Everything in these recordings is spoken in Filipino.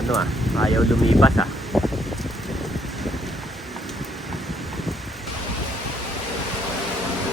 ano ah, ayaw lumipas ah.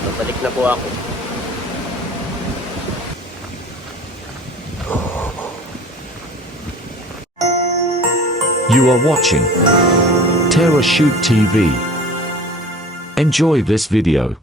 Babalik na po ako. You are watching Terra Shoot TV. Enjoy this video.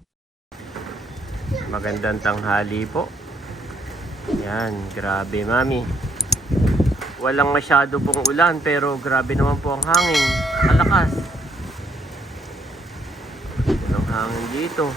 Magandang tanghali po. Yan, grabe mami. Walang masyado pong ulan pero grabe naman po ang hangin. Malakas. Walang hangin dito.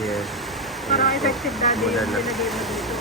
Yes. Parang effective daddy yung mo dito.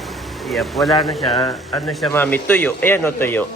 Yep, wala na siya. Ano siya mami? Tuyo. Ayan o, tuyo.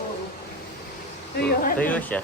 Tuyo, Tuyo siya.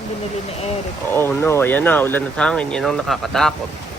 Ang binili ni Eric. Oo, no. Ayan na. Ulan at hangin. Yan ang nakakatakot.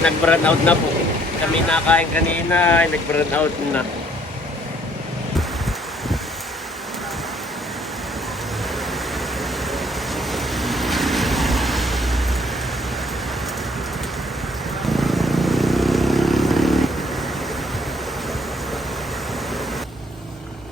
Nag-burn out na po. Kami nakain kanina. Nag-burn out na.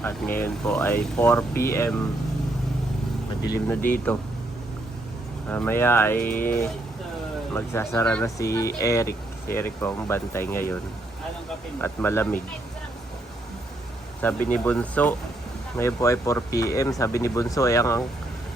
At ngayon po ay 4 p.m. Madilim na dito. Mamaya ay magsasara na si Eric. Si Eric po ang bantay ngayon. At malamig. Sabi ni Bunso, ngayon po ay 4 p.m. Sabi ni Bunso ay ang,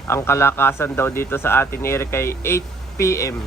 ang kalakasan daw dito sa atin ni Eric ay 8 p.m.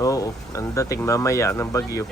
Oo, ang dating mamaya ng bagyo.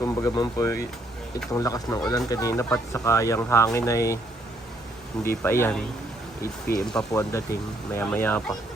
Kumbaga man po itong lakas ng ulan kanina pati sa kayang hangin ay hindi pa iyan. 8pm pa po ang dating, maya maya pa.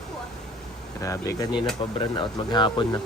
Grabe, kanina pa brown out, maghapon na.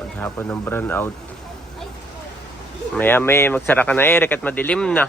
Maghapon ng brown out. Maya may magsara ka na Eric at madilim na.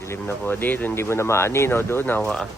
Dilim na po dito, hindi mo na maanino doon nawa.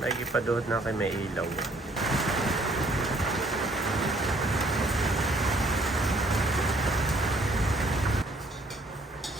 Nagipadood na kay may ilaw.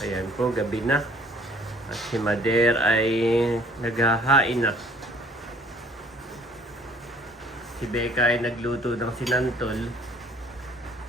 Ayan po, gabi na. At si Mader ay naghahain na. Si Becca ay nagluto ng sinantol.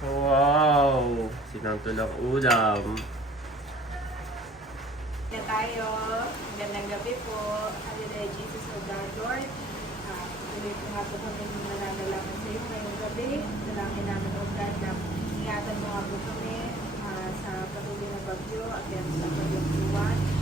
Wow! Sinantol ang ulam. Kaya tayo, magandang gabi po. Hallelujah, Jesus of God, Lord. Uh, tuloy po nga po kami nananalaman sa iyo ngayong gabi. Dalangin namin, O God, na ingatan mo nga po kami ah, sa patuloy na bagyo at yan sa. At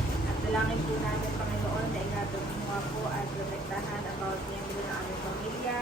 dalangin po namin, Panginoon, na ingatan mo nga po at protektahan ang bawat miyembro ng aming pamilya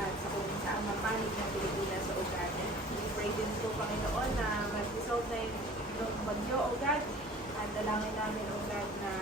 at sa kung saan mapanig ng Pilipinas, O God. We pray din po, Panginoon, na mag-resolve na yung bagyo, O God. At dalangin namin, O God, na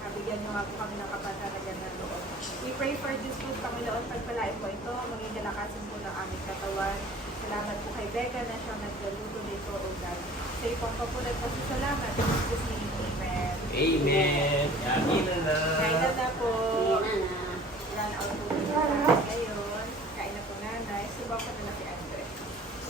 nabigyan niyo nga po kami ng kapatalagan ng loob. We pray for this food, Panginoon, pagpalain po ito, maging kalakasan po ng aming katawan. Salamat po kay Becca na siya naglaluto nito, O God. Sa ipang papulat po salamat. In Jesus' name, Amen. Amen! Yakin na na! Kain na na po. Run out po na ngayon. Kain na po nanay. Subaw ko na na si Andre.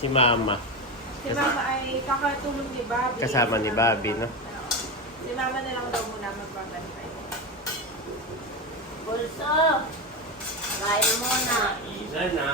Si Mama. Si Mama ay kakatulong ni Bobby. Kasama ni Bobby, no? Si Mama na lang daw muna magbabantay. Bulso! Kain muna. Isa na.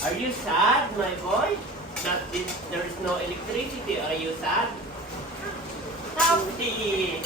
Are you sad, my boy? That is, there is no electricity. Are you sad? Happy!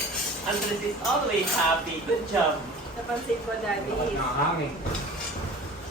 Andres is always happy. Good job. Napansin ko, Daddy.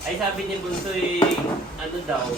Ay sabi ni Bunsoy, ano daw,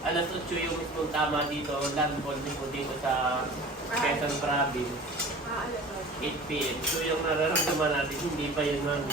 alas 8 yung mismong tama dito, landfall mismo dito sa Quezon Province, Ah, alam mo. 8 p.m. So yung nararamdaman natin, hindi pa yun man.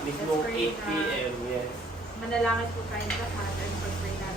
Mismong 8 p.m. Yes. Manalangin po kayo lahat and pag-pray natin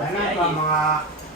Sana pa mga...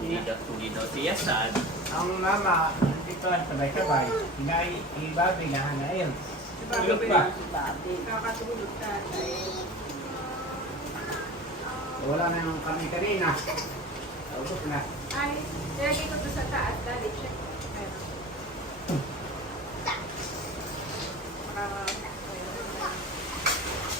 Hindi daw, hindi siya sad. Ang mama, dito sabay-sabay, inay, ibabi na hanayin. Tulog pa. Kakatulog tatay. Wala na yung kami kanina. Tulog na. Ay, lagi ko sa taas, dali siya.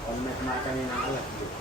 Pag may kumakain ng alas dito.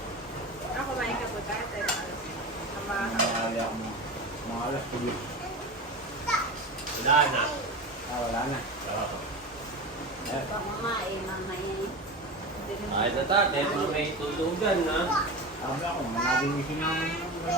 Wala na. Ah, wala na. Oo. Eh, Pag mamae, mamaya. Ay, na tate, may tulugan na. Sabi ako, managing gising ang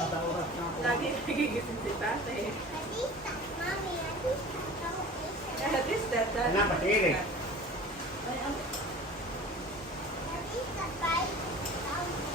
sa oras na ako. Lagi nagigising si tate. At least that, that. Ano, patirik?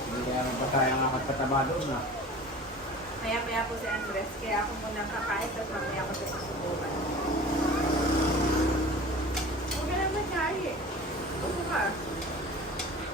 Hindi kaya magpasaya nga magkataba doon na. Maya-maya po si Andres, kaya ako muna kakain, tapos mamaya ako sa susubukan. Huwag ka lang magkain. Upo ka.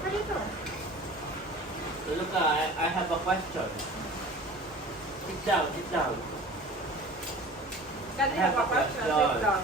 Halito. Look, I, I have a question. Sit down, sit down. Kanina pa pa siya, sit down.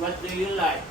What do you like?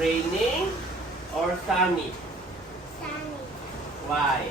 Raining or sunny? Why?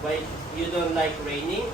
Why you don't like raining?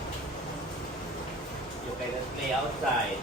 You cannot play outside.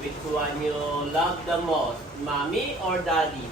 Which one you love the most? Mommy or daddy?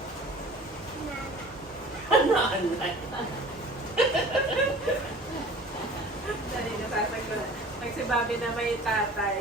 Nanay. Dali, nasasagot. Pag si Bobby na may tatay.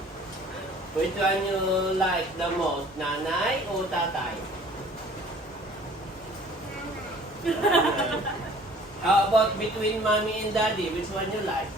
Which one you like the most? Nanay o tatay? How about between mommy and daddy? Which one you like?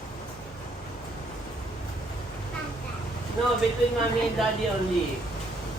No, between mommy and daddy only.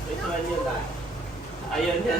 Which one you like? Ayun na.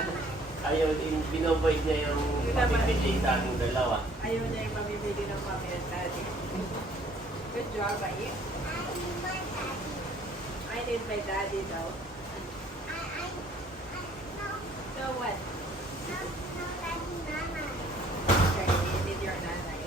Ayun, in, binovoid niya yung pagpipili sa ating dalawa. Ayaw niya yung pamimili ng mami at daddy. Good job, Ayi. I need my daddy daw. So what? Okay, you need your nanay.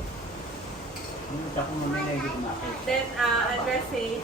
Hindi ako mamaya hindi kumakit. Then, uh, Andres say,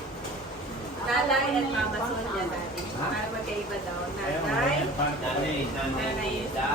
Nanay and Mama Sonia, daddy. Ha? Para magkaiba daw. Nanay, Nanay, nanay, Nida.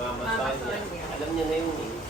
Mama, Mama Sonia. Alam niya na yung name.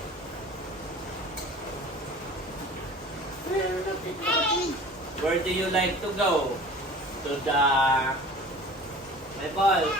Where do you like to go? To the... My Paul,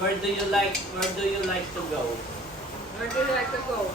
where do you like, where do you like to go? Where do you like to go?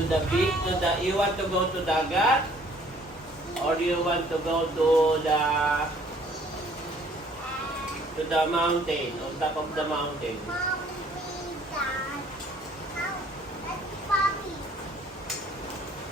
To the beach, to the, you want to go to Dagat? Or you want to go to the, to the mountain, on top of the mountain?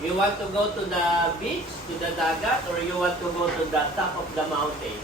You want to go to the beach, to the Dagat, or you want to go to the top of the mountain?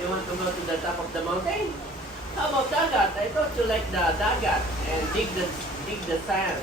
You want to go to the top of the mountain? How about Dagat? I thought you like the Dagat and dig the dig the sand.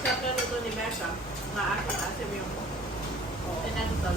Sa luto ni Besha, maasim-asim yung inasal.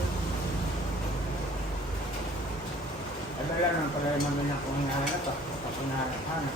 Ano lang ang pala naman ako hinahanap ah. Ako hinahanap-hanap.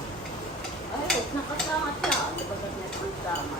Ay, nakasama siya. Di ba ba't may pangsama?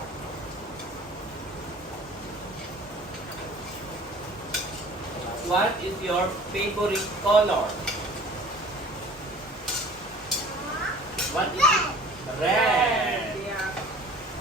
What is your favorite color? What is it? Red. Yeah.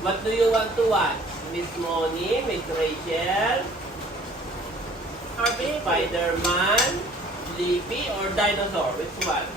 What do you want to watch? Miss Moni, Miss Rachel. Spider-Man, Sleepy, or Dinosaur? Which one?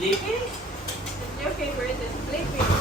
Sleepy? Your favorite is sleeping.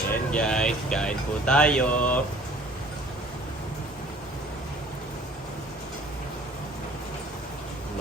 Ayan guys, kain po tayo.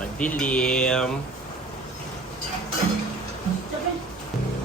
Madilim.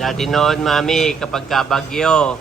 Dati noon, mami, kapag kabagyo,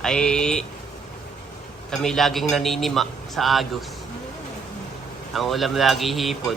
ay kami laging naninima sa agos. Ang ulam lagi hipon.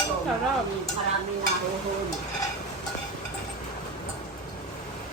Sarap. Marami na huhuli.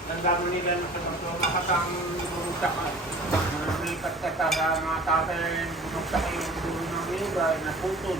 Tanda mo nila na sa mga makatang bumugtak ka. Nalipat ka sa mga tatay bumugtak yung dulo ng iba na putol.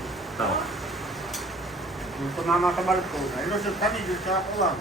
Yung tumama sa balko, ay lusot kami doon sa kuwang.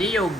Niyog.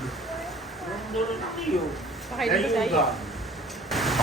Yung dulo ng iyo. Okay, dito tayo.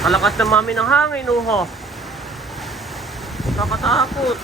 Pakalakas na mami ng hangin, uho. Nakatakot.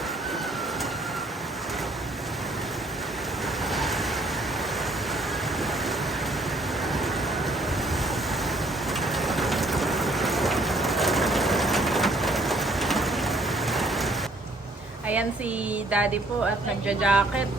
Ayan si daddy po at nagja-jacket.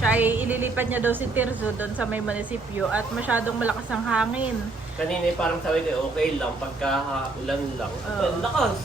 Siya ay ililipat niya daw si Tirso doon sa may munisipyo at masyadong malakas ang hangin. Kanina eh, parang sabi ko, okay lang, pagka ulan lang. Oo. Ang lakas.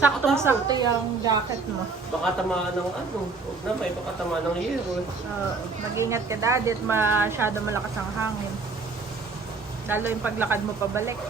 Saktong-sakto yung jacket mo. Baka tamaan ng ano, huwag na may baka tamaan ng hero. Oo. mag-ingat ka daddy at masyado malakas ang hangin. Lalo yung paglakad mo pabalik.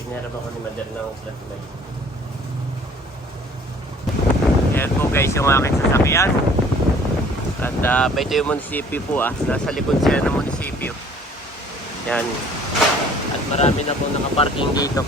Pinarap ako ni Mother ng flashlight. Yan po guys yung aking sasakyan. At uh, ito yung munisipyo po ah. Nasa likod siya ng munisipyo. Yan. At marami na po nakaparking dito.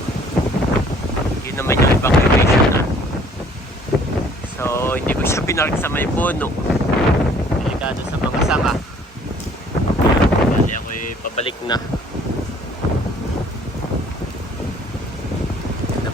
Yun naman yung evacuation na. So, hindi ko siya pinark sa may puno. Delikado sa mga sanga. Kaya ako'y pabalik na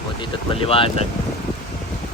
po dito at maliwanag.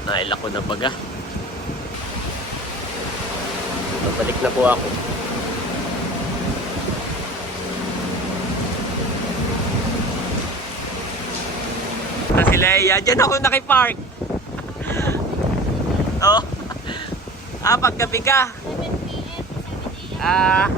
Nailak ko na baga. Babalik na po ako. Ito si Leia. Diyan ako nakipark. oh. Ah, paggabi ka. 7 p.m. to 7 a.m. Ah,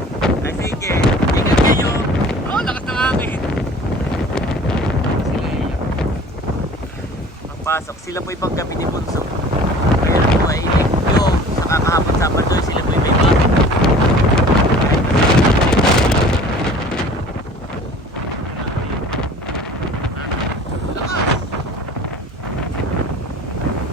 ay sige. Ingat kayo. Oh, lakas ng hangin. Si Leia. Pagpasok, sila po ibang gabi ni Bunso. Kaya lang po ay yung sa kakahapon sa doon sila po may bago.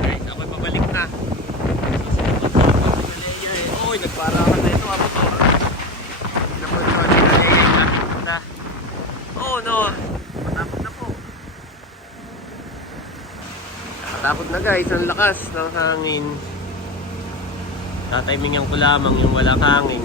Guys, ako'y pabalik na. Susunod ko po si Leia eh. Uy, nagparakan na ito. Abo to. Napunod ko si Leia na. na. Oh no. Matapot na po. Nakatapot na guys. Ang lakas ng hangin. Tatimingan ko lamang yung walang hangin.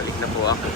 Balik na po ako.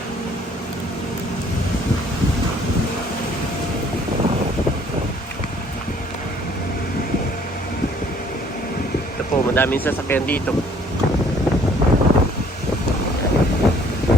Ito po, madaming sasakyan dito.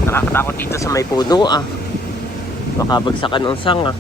Nakakatakot dito sa may puno ah. Makabagsakan ng sanga.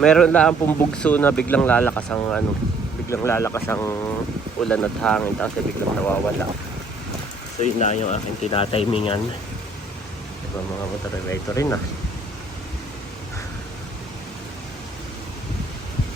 Meron lang pong bugso na biglang lalakas ang ano, biglang lalakas ang ulan at hangin tapos biglang nawawala. So yun lang yung aking tinatimingan. Diba mga motor ito rin ah.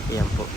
Yan po.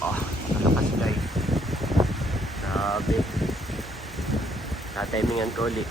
Oh, malakas guys. Grabe. Tatimingan ko ulit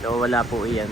nawawala po iyan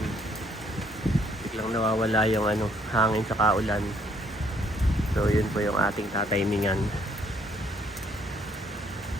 biglang nawawala yung ano hangin sa kaulan so yun po yung ating tatimingan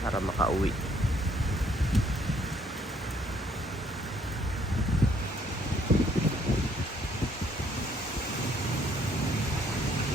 para makauwi.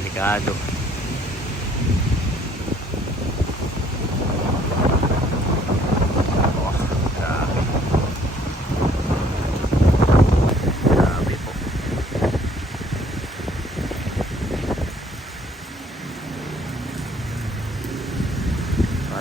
Delikado. oh, grabe Grabe po.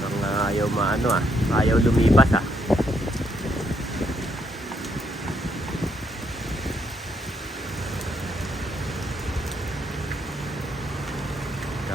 Parang ah, ayaw maano ah. Ayaw lumipas ah.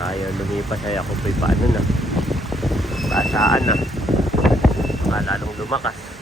Ayaw lumipas ay ako po'y paano na. Basaan na. Lalong lumakas.